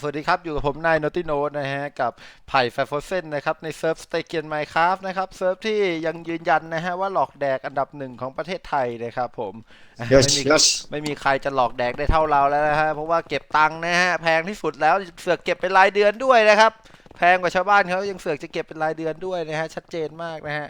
สวัสดีครับ อยู่กับผมนายโนติโนตนะฮะ กับไผ่ไฟโฟเซนนะครับ ในเซิร์ฟสเตเกียนไมค์ครับนะครับ เซิร์ฟที่ยังยืนยันนะฮะ ว่าหลอกแดกอันดับหนึ่งของประเทศไทยนะครับผมอะยไม่มียศไม่มีใครจะหลอกแดกได้เท่าเราแล้วนะฮะ เพราะว่าเก็บตังค์นะฮะ แพงที่สุดแล้วเสือกเก็บเป็นรายเดือนด้วยนะครับ แพงกว่าชาวบ้านเขายังเสือกจะเก็บเป็นรายเดือนด้วยนะฮะ ชัดเจนมากนะฮะ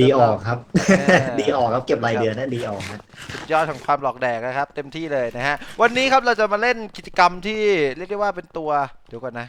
ดีออกครับเออดีออกครับเก็บรายเดือนนะดีออกนะสุดยอดของความหลอกแดกนะครับ เต็มที่เลยนะฮะ วันนี้ครับเราจะมาเล่นกิจกรรมที่เรียกได้ว่าเป็นตัว เดี๋ยวก่อนนะ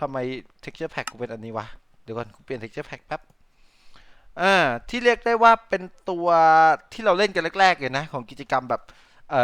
ทำไม texture pack กูเป็นอันนี้วะ เดี๋ยวก่อนกูเปลี่ยน texture pack แป๊บอ่าที่เรียกได้ว่าเป็นตัวที่เราเล่นกันแรกๆเลยนะ ของกิจกรรมแบบเอ่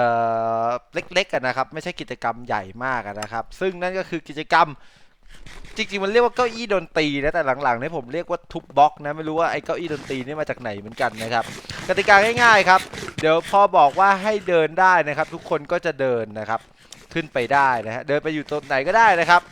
อเล็กๆกันนะครับ ไม่ใช่กิจกรรมใหญ่มากอะนะครับ ซึ่งนั่นก็คือกิจกรรม จริงๆมันเรียกว่าเก้าอี้ดนตรีนะแต่หลังๆเนี่ยผมเรียกว่าทุบบล็อกนะไม่รู้ว่าไอ้เก้าอี้ดนตรีนี่มาจากไหนเหมือนกันนะครับ กติกาง่ายๆครับ เดี๋ยวพอบอกว่าให้เดินได้นะครับ ทุกคนก็จะเดินนะครับ ขึ้นไปได้นะฮะเดินไปอยู่ตรงไหนก็ได้นะครับ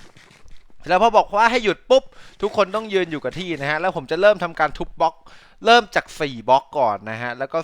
แล้วพอบอกว่าให้หยุดปุ๊บ ทุกคนต้องยืนอยู่กับที่นะฮะแล้วผมจะเริ่มทำการทุบบล็อก เริ่มจาก4บล็อกก่อนนะฮะแล้วก็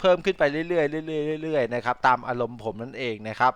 เพิ่มขึ้นไปเรื่อยๆเรื่อยๆเรื่อยๆนะครับตามอารมณ์ผมนั่นเองนะครับ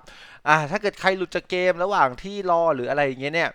อ่าถ้าเกิดใครหลุดจากเกมระหว่างที่รอหรืออะไรอย่างเงี้ยเนี่ย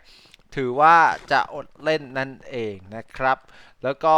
ถือว่าจะอดเล่นนั่นเองนะครับ แล้วก็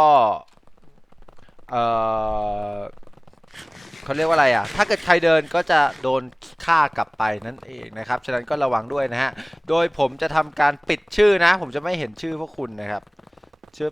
เออเขาเรียกว่าอะไรอะ ถ้าเกิดใครเดินก็จะโดนฆ่ากลับไปนั่นเองนะครับ ฉะนั้นก็ระวังด้วยนะฮะ โดยผมจะทำการปิดชื่อนะ ผมจะไม่เห็นชื่อพวกคุณนะครับชื่อ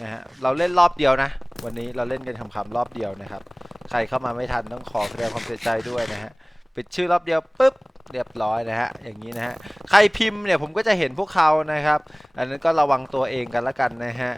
นะฮะเราเล่นรอบเดียวนะ วันนี้เราเล่นกันคำๆรอบเดียวนะครับ ใครเข้ามาไม่ทันต้องขอแสดงความเสียใจด้วยนะฮะปิดชื่อรอบเดียวปุ๊บเรียบร้อยนะฮะอย่างนี้นะฮะใครพิมพ์เนี่ยผมก็จะเห็นพวกเขานะครับ อันนั้นก็ระวังตัวเองกันละกันนะฮะ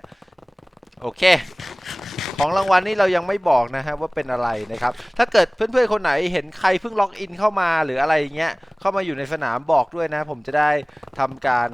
โอเค ของรางวัลนี่เรายังไม่บอกนะฮะว่าเป็นอะไรนะครับ ถ้าเกิดเพื่อนๆคนไหนเห็นใครเพิ่งล็อกอินเข้ามาหรืออะไรอย่างเงี้ยเข้ามาอยู่ในสนามบอกด้วยนะ ผมจะได้ทำการ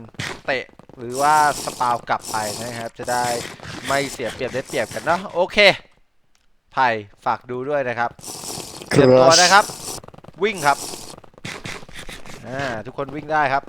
เตะ หรือว่าสปาวกลับไปนะครับ จะได้ไม่เสียเปรียบได้เปรียบกันเนาะโอเคไผ่ฝากดูด้วยนะครับเตรียมตัวนะครับ วิ่งครับอ่าทุกคนวิ่งได้ครับ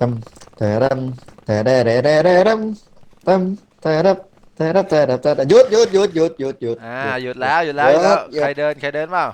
ตำแต่รำแต่ได้ได้ได้ได้รำตำแต่รับแต่รับแต่รับแต่หยุดหยุดหยุดหยุดหยุดหยุดอ่าหยุดแล้วหยุดแล้วหยุดแล้วหยุดใครเดินใครเดินเปล่า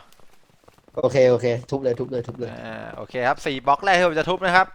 โอเคโอเค ทุบเลยทุบเลยทุบเลยอ่าโอเคครับสี่บล็อกแรกที่ผมจะทุบนะครับ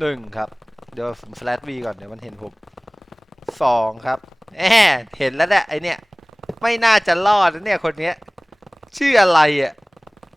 หนึ่งครับเดี๋ยวผมสแลชวีก่อนเดี๋ยวมันเห็นผมสองครับแหมเห็นแล้วแหละไอเนี่ย ไม่น่าจะรอดนะเนี่ยคนเนี้ย ชื่ออะไรอะ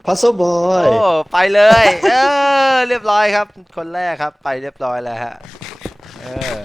พัซโซบอโอ้ยไปเลย เออ เรียบร้อยครับ คนแรกครับไปเรียบร้อยแล้วฮะเออ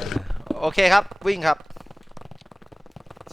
โอเคครับวิ่งครับ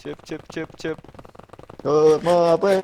ชึบชึบชึบชึบเกิดมาเป็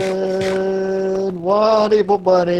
นวันที่พบบาเน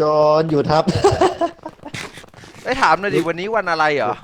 จรหยุดครับไอ้ยถามหน่อยดิวันนี้วันอะไรเหรอ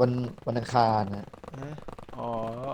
วันวันอังคารนะอ๋อ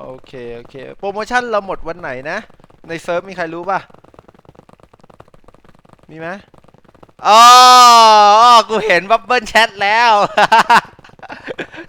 โอเคโอเคโปรโมชั่นเราหมดวันไหนนะ ในเซิร์ฟมีใครรู้ป่ะ มีไหมอ๋ออ๋อกูเห็นบับเบิลแชทแล้ว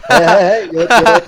เฮ้ยเฮ้ยเฮ้ยหยุดหยุด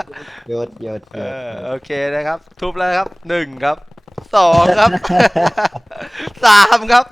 หยุดหยุดหเอยุดอโอเคนะครับ ทุบแล้วครับหนึ่งครับสองครับสามครับ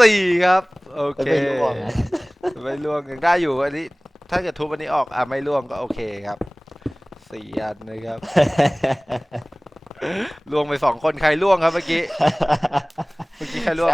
สี่ครับ โอเคไม่ร่วงนะไม่ล่วงยังได้อยู่อันนี้ ถ้าเกิดทุบอันนี้ออกอะไม่ล่วงก็โอเคครับสี่อันนะครับล่วงไปสองคนใครล่วงครับเมื่อกี้เมื่อกี้ใครล่วง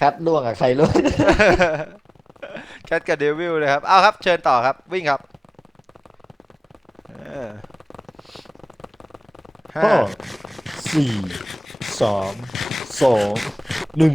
คัดล่วงกับใครล่วงแคทกับเดวิลนะครับเอาครับ เชิญต่อครับ วิ่งครับเออห้าห้าสี่สองสองหนึ่ง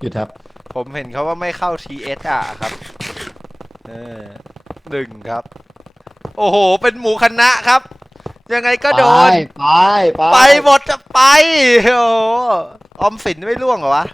หยุดครับ ผมเห็นเขาว่าไม่เข้า TS อะครับ เออ หนึ่งครับ โอ้โห เป็นหมูคณะครับ ยังไงก็โดน ไปไปไปหมดจะไป โอ้โหออมสินไม่ล่วงเหรอวะ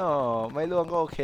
อ๋อไม่ล่วงก็โอเค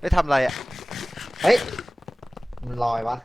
ได้ทำอะไรอะ เฮ้ยมันลอยวะ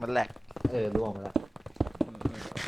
มันแหลกเออล่วงไปแล้ว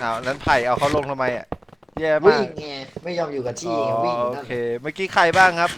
อ้าวนั้นไผ่เอาเขาลงทำไมอะ แย่วิ่มากงไงไม่ยอมอยู่กับที่อ๋อไงวิ่งอยู่โอนั่นเค เมื่อกี้ใครบ้างครับ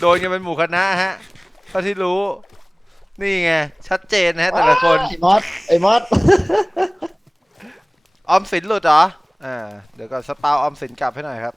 โดนกันเป็นหมู่คณะฮะเท่าที่รู้ นี่ไง ชัดเจนนะฮะแต่ละคน ไอ้มอสไอ้มอสออมสินหลุดเหรอ อ่า เดี๋ยวก่อนสปาวออมสินกลับให้หน่อยครับ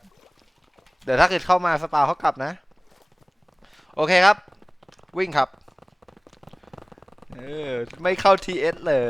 เดี๋ยวถ้าเกิดเข้ามาสปาวเขากลับนะ โอเคครับ วิ่งครับ เออ ไม่เข้า TS เหรอ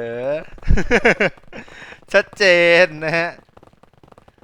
ชัดเจนนะฮะ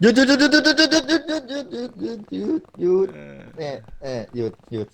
หยุดหยุดหยุดหยุดหยุดหยุดหยุดหยุดหยุดหยุดหยุดหยุดหยุดหยุดเออเนี่ยเออหยุดหยุด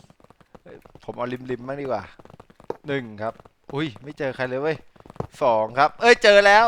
ผมเอาริมริมๆบ้างดีกว่า หนึ่งครับ อุ้ยไม่เจอใครเลยเว้ยสองครับ เอ้ยเจอแล้ว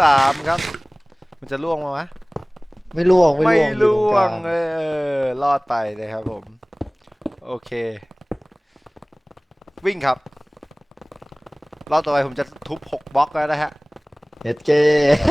สามครับ มันจะล่วงมาวะไม่ล่วงไม่ไม่ล่วงอยู่ตรงกลางล่วงเออรอดไปนะครับผม โอเค วิ่งครับรอบต่อไปผมจะทุบหกบล็อกแล้วนะฮะเฮ็ดเจ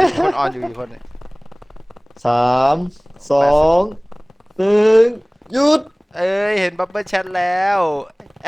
มีคนออนอยู่อีกคนหนึงสามสองหนึ่งหยุด เอ้ยเห็นบับเบิลแชทแล้ว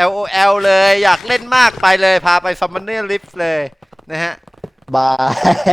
LOL เลยอยากเล่นมากไปเลยพาไปซัมมอนเนอร์ลิฟเลยนะฮะบา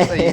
ยสี่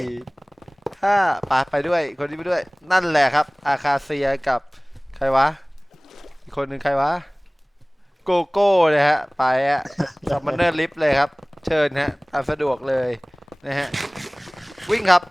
ห้าปาไปด้วยคนนี้ไปด้วย นั่นแหละครับ อาคาเซียกับใครวะ อีกคนหนึ่งใครวะ โกโก้เลยฮะ ไปฮะซัมมอนเนอร์ลิฟเลยครับ เชิญฮะตามสะดวกเลยนะฮะ วิ่งครับ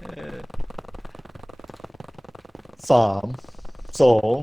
เออสามสอง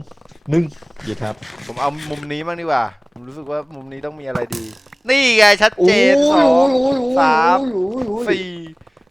หนึ่งหยุดครับ ผมเอามุมนี้บ้างดีกว่า ผมรู้สึกว่ามุมนี้ต้องมีอะไรดี นี่ไงชัดเจนโอ้สยองโอ้ยโอ้ยสามโอ้ยโอ้ยสี่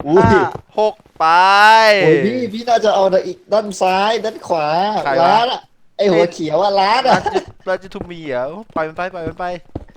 โอ้ยห้าหกไป โอ้ยพี่พี่น่าจะเอาอีกด้านซ้ายด้านขวาใครวะ ร้านอะไอหัวเขียวอะร้านราอะชราชทุมีเหรอปล่อยมันไปปล่อยมันไป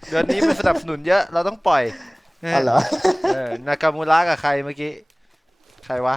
เดือนนี้มันสนับสนุนเยอะเราต้องปล่อยนะอ๋อฮะเหรอเออนากามูระกับใครเมื่อกี้ ใครวะ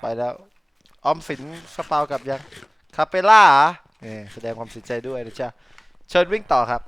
ไปแล้ว ออมสินสปาวกลับยัง คาเปล่าเนี่ยแสดงความเสียใจด้วยนะจ๊ะเชิญวิ่งต่อครับ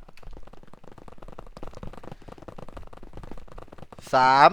สาม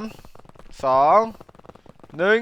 สองหนึ่ง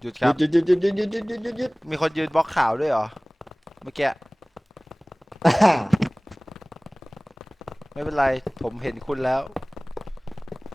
หยุดครับยุดหยุดหยุดหยุดหยุดหยุดหยุดหยุดหยุดมีคนยืนบล็อกข่าวด้วยเหรอเมื่อกี้ไม่เป็นไร ผมเห็นคุณแล้ว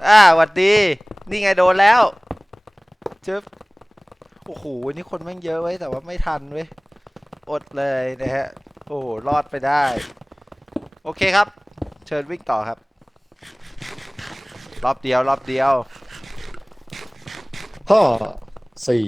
อ่าหวัดดี นี่ไงโดนแล้วจึ๊บโอ้โหวันนี้คนแม่งเยอะไว้ยแต่ว่าไม่ทันเว้ย อดเลยนะฮะ โอ้โหรอดไปได้ โอเคครับ เชิญวิ่งต่อครับ รอบเดียว รอบเดียว ห้าสี่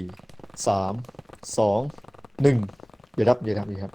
สามสองหนึ่งหยุดครับหยุดครับหยุดครับ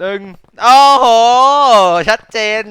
หนึ่งโอ้โห ชัดเจน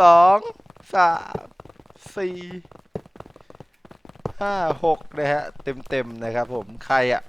สองสามสี่ห้าหกนะฮะ เต็มเต็มๆนะครับผม ใครอะ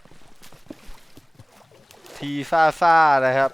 ทีซ่าซ่านะครับ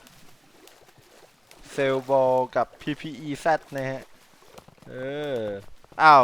เซลบอลกับ PPEZ นะฮะ เออ อ้าว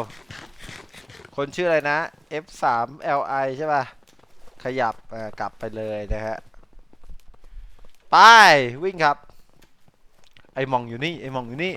คนชื่ออะไรนะ F3LI ใช่ป่ะ ขยับกลับไปเลยนะฮะ ไป วิ่งครับ ไอมองอยู่นี่ ไอมองอยู่นี่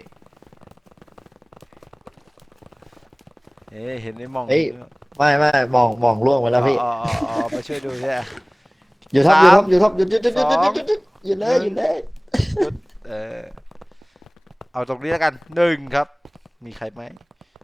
เอ๊ะเห็นไอมอง เฮ้ย ไม่ไม่มองมองล่วงไปแล้วพี่ อ๋ออ๋อมาช่วยดูใช่ไหมหยุดครับสามหยุดครับหยุดครับหยุดหยุดหยุดหยุดสองหยุดหยุดหยุดเลยหยุดเลยเออเอาตรงนี้แล้วกันหนึ่งครับ มีใครไหม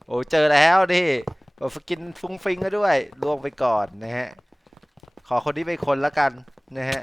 โอ้เจอแล้วดิบอกสกินฟุ้งฟิงก็ด้วยล่วงไปก่อนนะฮะขอคนนี้ไปคนแล้วกันนะฮะ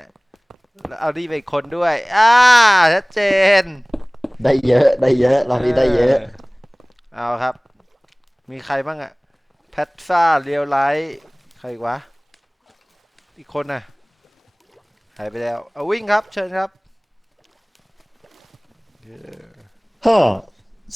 แล้วเอานี่ไปคนด้วยอ่าชัดเจน ได้เยอะได้เยอะเรามีได้เยอะ เอาครับ มีใครบ้างอะแพทซ่าเรียวไลท์ใครอีกวะอีกคนน่ะ หายไปแล้วเอาวิ่งครับ เชิญครับห้า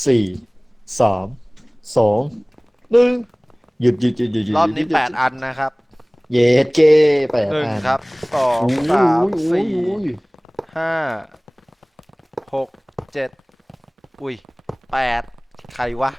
สี่สามสองหนึ่งหยุดหยุดหยุดหยุดหยุดรอบนี้หยุดหยุแปดอันนะครับเย็ดเกแปดหนึ่งอันครับสองโอ้ยสามโอ้ยสี่โอ้ยห้าหกเจ็ดอุ้ยแปดใครวะ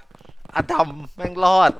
อดัมแม่งรอด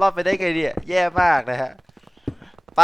รอดไปได้ไงเนี่ยแย่มากนะฮะ ไป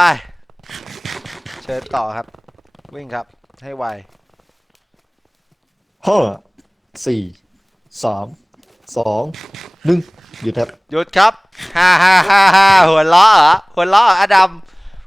เชิญต่อครับ วิ่งครับ ให้ไวห้าสี่สามสองหนึ่งหยุดครับหยุดครับฮ่าฮ่าฮ่าฮ่าหัวล้อเหรอหัวล้อเหรออดัม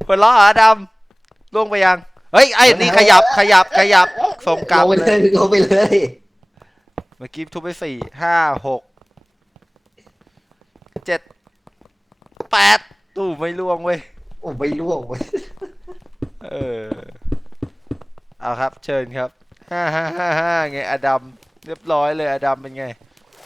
หัวล้อเหรออดัมล่วงไปยังเฮ้ยไอ้นี่ขยับขยับขยับสมกรรมลงไปเลเลยยลงไปเลยเมื่อกี้ทุบไปสี่ห้าหกเจ็ดแปดตู้ไม่ล่วงเว้ย โอ้ไม่ล่วงเว้ยเออ เอาครับ เชิญครับฮ่าฮ่าฮ่าฮ่าไงอดัมเรียบร้อยเลยอดัมเป็นไง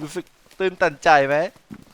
รู้สึกตื่นตันใจไหม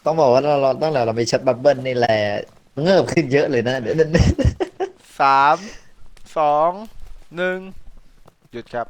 ต้องบอกว่าเราเราตั้งแต่เรามีแชทบับเบิ้ลนี่แหละเงิบขึ้นเยอะเลยนะเดี๋ยวนั้นสามสองหนึ่งหยุดครับ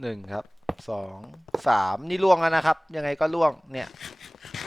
หนึ่งครับสองสามนี่ล่วงแล้วนะครับ ยังไงก็ล่วงเนี่ย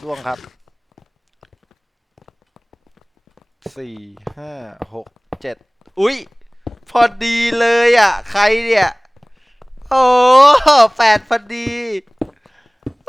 ล่วงครับสี่ห้าหกเจ็ดอุ้ย พอดีเลยอะ ใครเนี่ย โอ้แปดพอดี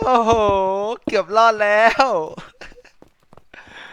โอ้โห เกือบรอดแล้ว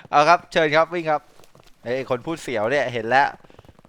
เอาครับ เชิญครับวิ่งครับไอ้ยคนพูดเสียวเนี่ยเห็นแล้ว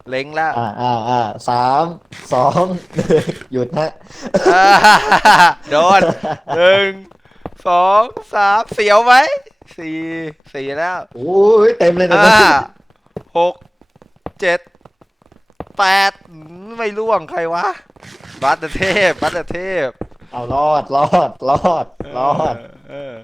เล็งแล้ว อ่าอ่าอ่าสามสองหนึ่งหยุดฮะอ่าโดนหนึ่งสองสามเสียวไหมสี่สี่แล้วโอ้ยเต็มเลยนะห้าหกเจ็ด แปดอืมไม่ล่วงใครวะบัตเตอร์เทพบัตเตอร์เทพเอารอดรอดรอดรอดเออ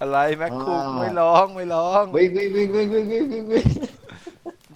อะไรแม็กคุกอ่าไม่ร้องไม่ร้องวิ่งวิ่งวิ่งวิ่งวิ่งวิ่งวิ่งวิ่ง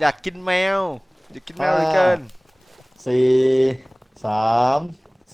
อยากกินแมว อยากกินแมวเหลือเกินสี่สาม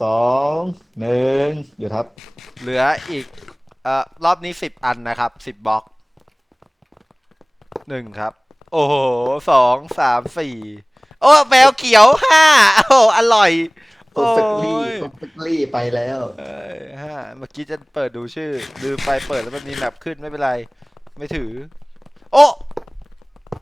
สองหนึ่งหยุดครับ เหลืออีกเอ่อรอบนี้สิบอันนะครับสิบบล็อกหนึ่งครับ โอ้โหสองสามสี่ โอ้แมวเขียวห้าโอ้โหอร่อย p e r f e c t l y โอ้ย perfectly ไปแล้ว เอ้ยห้าเมื่อกี้จะเปิดดูชื่อลืมไปเปิดแล้วมันมีแมปขึ้นไม่เป็นไร ไม่ถือ โอ้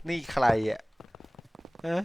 นี่ใครอะฮะ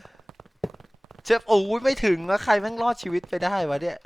เจ็บโอ้ยไม่ถึงแล้วใครแม่งรอดชีวิตไปได้วะเนี่ย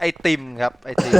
ไอติมครับ ไอติม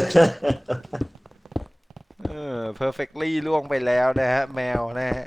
เออ perfectly ล่วงไปแล้วนะฮะ แมวนะฮะ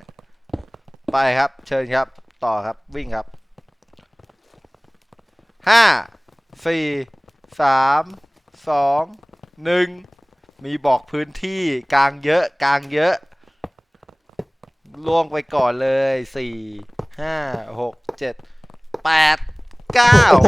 ไปครับ เชิญครับ ต่อครับ วิ่งครับ ห้าสี่สามสองหนึ่งมีบอกพื้นที่กลางเยอะกลางเยอะ ล่วงไปก่อนเลยสี่ห้าหกเจ็ดแปดเก้าโอ้โ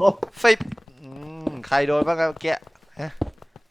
หสิบอืมใครโดนบ้างครับเมื่อกี้ฮะ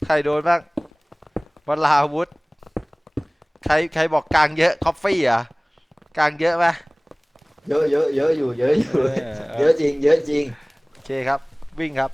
ใครโดนบ้างวลาวุธ ใครใครบอกกลางเยอะคอฟฟี่อะกลางเยอะไหมเยอะเยอะเยอะอยู่เยอะอยู่เออเออเยอะจริงเยอะจริงโอเคครับ วิ่งครับ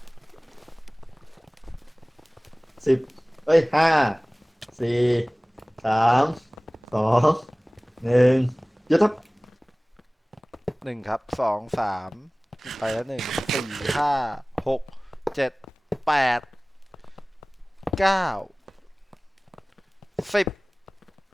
สิบเอ้ยห้าสี่สามสองหนึ่งหยุดครับหนึ่งครับสองสามไปแล้วหนึ่งสี่ห้าหกเจ็ดแปดเก้าสิบ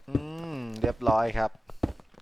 อืม เรียบร้อยครับ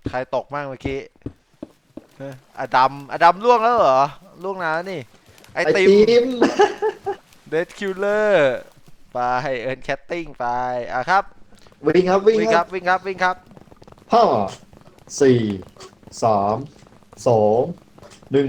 ใครตกมั่งเมื่อกี้เอ้ยอดัมอดัมล่วงแล้วเหรอล่วงนานแล้วนี่ ไอไอติมติมเดดคิลเลอร์ไปเอิร์นแคตติ้งไปอะครับวิ่งครับวิ่งวิ่งคครัรับบวิ่งครับวิ่งครับ ห้าสี่สามสองหนึ่ง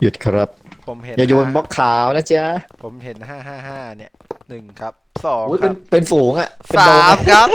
หยุดครับ ผมเห็นอย่าโยนห้บล็อกขาวนะจ๊ะผมเห็นห้าห้าห้าเนี่ยหนึ่งครับสองอุ้ยคเป็รันบเป็นฝูงอะเป็นสาโดงมอะครับ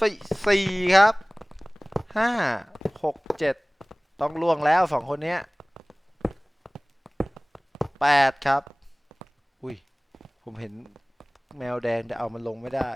สี่สี่ครับห้าหกเจ็ดต้องล่วงแล้วสองคนเนี้ย แปดครับ อุ้ย ผมเห็นแมวแดงแต่เอามันลงไม่ได้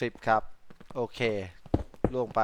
สิบครับ โอเคล่วงไป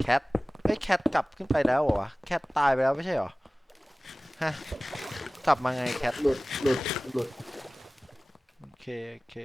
แคทไอ้ยแคทกลับขึ้นไปแล้วเหรอวะ แคทตายไปแล้วไม่ใช่เหรอ ฮะ กลับมาไงแคท หลุดหลุดหลุดโอเค โอเค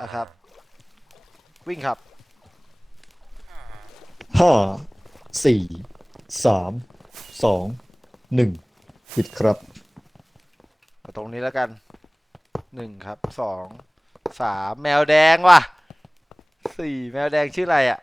อะครับ วิ่งครับ ห้าสี่สามสองหนึ่ง หยุดครับ เอาตรงนี้แล้วกันหนึ่งครับสองสามแมวแดงว่ะสี่แมวแดงชื่ออะไรอะ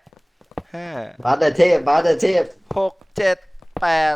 ห้าบาสเดอร์เทพบาสเดอร์เทพหกเจ็ดแปด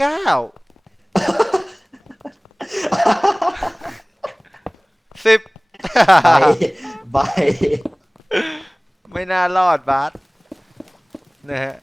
เก้าสิบใบใบไม่น่ารอดบาสนะฮะ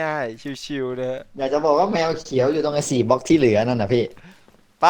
ง่ายๆ ชิวๆนะฮะอยากจะบอกว่าแมวเขียวอยู่ตรงไอ้สี่บล็อกที่เหลือนั่นนะพี่ ไป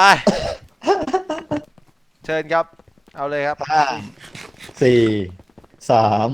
เชิญครับ เอาเลยครับ ห้าสี่สาม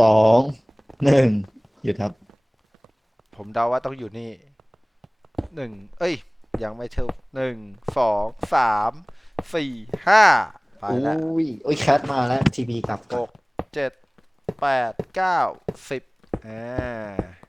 สองหนึ่งหยุดครับ ผมเดาว่าต้องอยู่นี่หนึ่งเอ้ย ยังไม่เท่าหนึ่งสองสามสี่ห้าไปอุ้แล้วยโอ้ยแคทมาแล้วทีวีกลับหกเจ็ดแปดเก้าสิบอ่า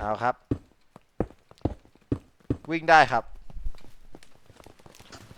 เอาครับ วิ่งได้ครับ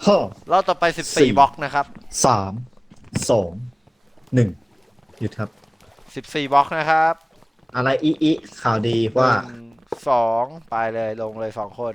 ห้าเราต่อไปสิบสี่สี่บล็อกนะครับ สามสองหนึ่งหยุดครับสิบสี่บล็อกนะครับอะไรอีอีข่าวดีว่าหนึ่งสองไปเลยลงเลยสองคน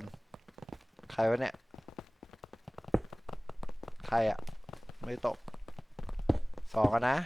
ใครวะเนี่ย ใครอะไม่ตกสองอะนะ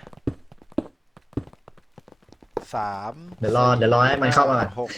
สามเดี๋ยวรอเดี๋ยวรอให้มันเข้ามาก่อนหก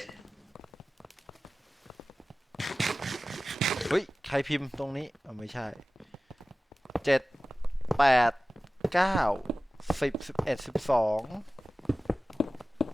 ใครพิมพ์ตรงนี้อ๋อไม่ใช่เจ็ดแปดเก้าสิบสิบเอ็ดสิบสอง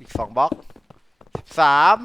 อีกสองบล็อกสิบสาม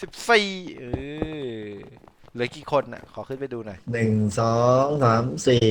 สิบสี่เออเหลือกี่คนน่ะ ขอขึ้นไปดูหน่อยหนึ่งสองสามสี่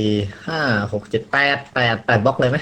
ห้าหกเจ็ดแปดแปดแปดบล็อกเลยไหม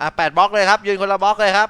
อะแปดบล็อกเลยครับ ยืนคนละบล็อกเลยครับ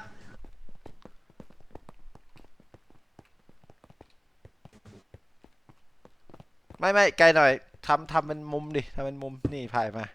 ไม่ไม่ไกลหน่อยทำทำเป็นมุมดิทำเป็นมุมนี่ถ่ายมา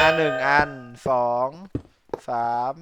อันหนึ่งอันสองสาม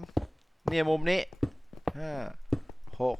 เนี่ยมุมนี้ห้าหก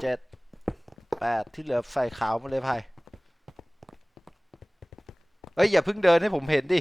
เจ็ดแปดที่เหลือใส่ขาวมาเลยพายเอ้ยอย่าเพิ่งเดินให้ผมเห็นดิ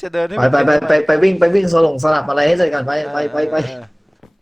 จะเดินให้ไปผมไปเห็นไปทำมไปไปวิ่งไปวิ่งสลงสลับอะไรให้เสร็จก่อนไปไปไปไปเออ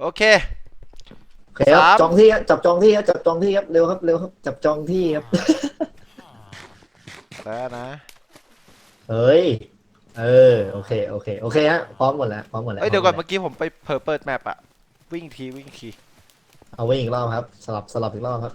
โอเค โอเคครับสามจองที่ครับจับจองที่ครับจับจองที่ครับ เร็วครับ เร็วครับ จับจองที่ครับ แล้วนะ เฮ้ย เออ โอเค โอเค โอเคฮะ พร้อมหมดแล้ว พร้อมหมดแล้ว เอ้ยเดี๋ยวก่อนพร้มหมเมื่อกี้ผมไปเผลอเปิดแมปอะวิ่งทีวิ่งที เอาวิ่งอีกรอบครับ สลับ สลับอีกรอบครับ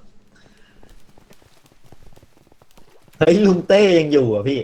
เฮ้ยลุงเต้ยังอยู่อะพี่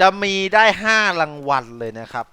จะมีได้ห้ารางวัลเลยนะครับ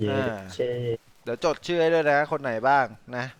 เย้อ่าเช่เดี๋ยวจดชื่อให้ด้วยนะ คนไหนบ้างนะที่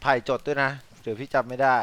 ไผ่จดด้วยนะเดี๋ยวพี่จำไม่ได้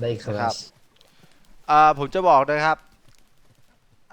ได้คครัรับบอ่าผมจะบอกนะครับ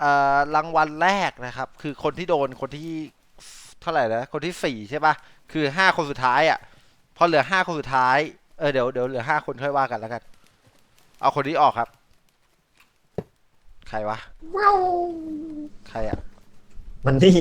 อ่ารางวัลแรกนะครับ คือคนที่โดนคนที่เท่าไหร่นะคนที่สี่ใช่ปะคือห้าคนสุดท้ายอะพอเหลือห้าคนสุดท้ายเออเดี๋ยวเดี๋ยวเหลือห้าคนค่อยว่ากันแล้วกัน เอาคนนี้ออกครับ ใครวะใครอะ มันนี่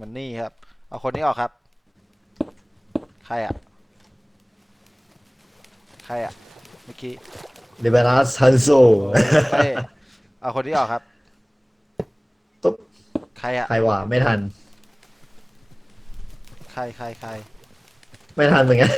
มันนี่ครับ เอาคนนี้ออกครับ ใครอะใค รอะเมื่อกี้เดเบรัสฮันโซเป้เอาคนนี้ออกครับ ตุ๊บใครอะใครวะไม่ทัน ใครใครใครไม่ทันเหมือนกัน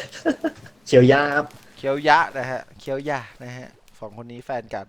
เฉียวยาครับเคียวยะนะฮะเคียวยะนะฮะสองคนนี้แฟนกัน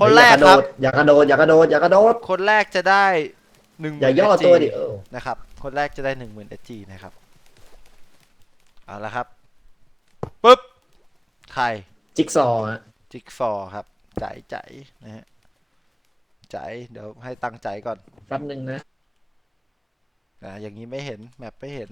คนแรกครับ อย่ากระโดดอย่ากระโดดอย่ากระโดดคนแรกจะได้หนึ่งอย่าย่อตัวดิเออนะครับ คนแรกจะได้หนึ่งหมื่นเอจีนะครับ เอาละครับปุ๊บ ใคร จิ๊กซอว์ฮะจิ๊กซอว์ครับใจใจนะฮะใจเดี๋ยวให้ตั้งใจก่อนแป๊บนึงนะ อ่าอย่างนี้ไม่เห็น แมปไม่เห็น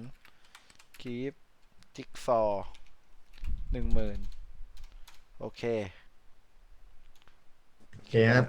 คีปจิ๊กซอหนึ่งหมื่นโอเค โอเคครับ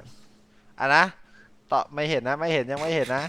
อะนะต่อไม่เห็นนะ ไม่เห็นยังไม่เห็นนะ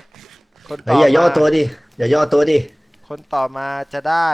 คนเฮ้ต่ยออย่าย่อมา ตัวดิ อย่าย่อตัวดิ คนต่อมาจะได้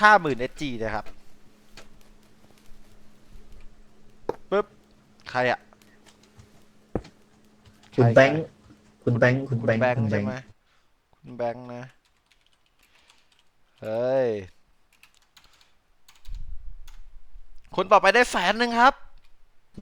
ห้าหมื่นเอจีนะครับปึ๊บใครอะคุณใครแบงค์คุณแบงค์คุณคุณแบงค์แบงคุค์ณแบใช่งค์ไหมคุณแบงค์นะ เฮ้ย คนต่อไปได้แสนหนึ่งครับ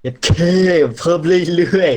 เย็ดเคเพิ่มเรื่อย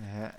นะฮะ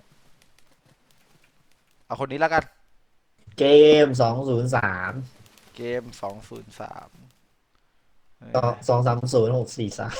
เอาคนนี้แล้วกันๆเกมสองศูนย์สาม เกมสองศูนย์สามสองสามศูนย์หกสี่สาม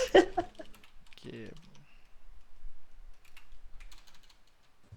เกม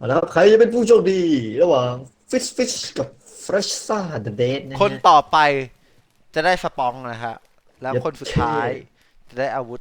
แล้วใครจะเป็นผู้โชคดีระหว่างฟิชฟิชกับเฟรชซ่าเดอะเดทนะฮะคนต่อไปจะได้สปองนะฮะแล้วเย็ดคนสุดท้ายเคจะได้อาวุธ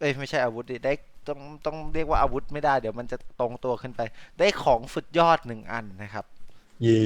เอ้ยไม่ใช่อาวุธดิได้ต้องต้องเรียกว่าอาวุธไม่ได้ เดี๋ยวมันจะตรงตัวขึ้นไป ได้ของสุดยอดหนึ่งอันนะครับ เย้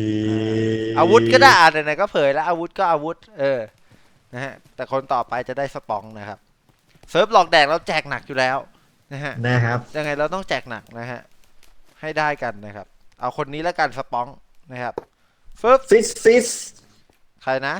อาวุธก็ได้อะไหนๆก็เผยแล้วอาวุธก็อาวุธ เออนะฮะแต่คนต่อไปจะได้สปองนะครับเซิร์ฟหลอกแดกเราแจกหนักอยู่แล้วนะฮะนะครับยังไงเราต้องแจกหนักนะฮะให้ได้กันนะครับ เอาคนนี้แล้วกันสปองนะครับฟึบฟิชฟิชใครนะ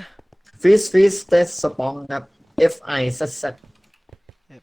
ฟิชฟิชเตสสปองครับ F I Z Z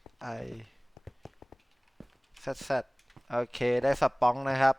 F I Z Z โอเคได้สปองนะครับ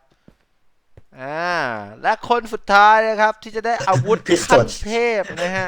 อ่าและคนสุดท้ายนะครับ ที่จะได้อาวุธพิสขั้ดนเทพนะฮะ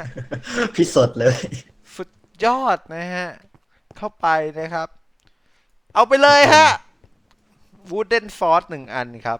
พี่สดเลย สุดยอดนะฮะ เข้าไปนะครับ เอาไปเลยฮะ Wooden Force หนึ่งอันครับ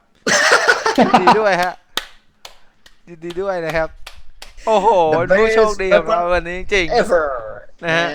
ยินดีด้วยฮะยินดีด้วยนะครับ โอ้โห The best ผู้โชคดีของเราวันนี้จริง ever นะฮะ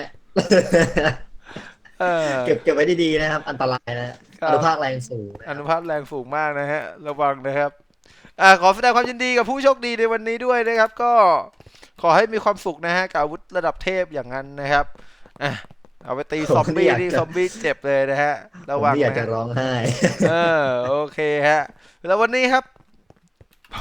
เออเก็บเก็บไว้ดีๆนะครับ อันตรายนะครัอบนุภาคแรงสูงนะอนุภาพแรงสูงมากนะฮะ ระวังนะครับ อ่าขอแสดงความยินดีกับผู้โชคดีในวันนี้ด้วยนะครับ ก็ขอให้มีความสุขนะฮะกับอาวุธระดับเทพอย่างนั้นนะครับอะเอาไปตีผมซอมบี้นี่อยากที่จะซอมบี้เจ็บเลยนะฮะผระมวังนี่อยากนะจะฮะร้องไห้เออโอเคฮะ แล้ววันนี้ครับ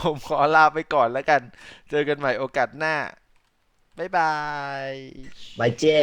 ผมขอลาไปก่อนแล้วกัน เจอกันใหม่โอกาสหน้า บ๊ายบายบายเจ้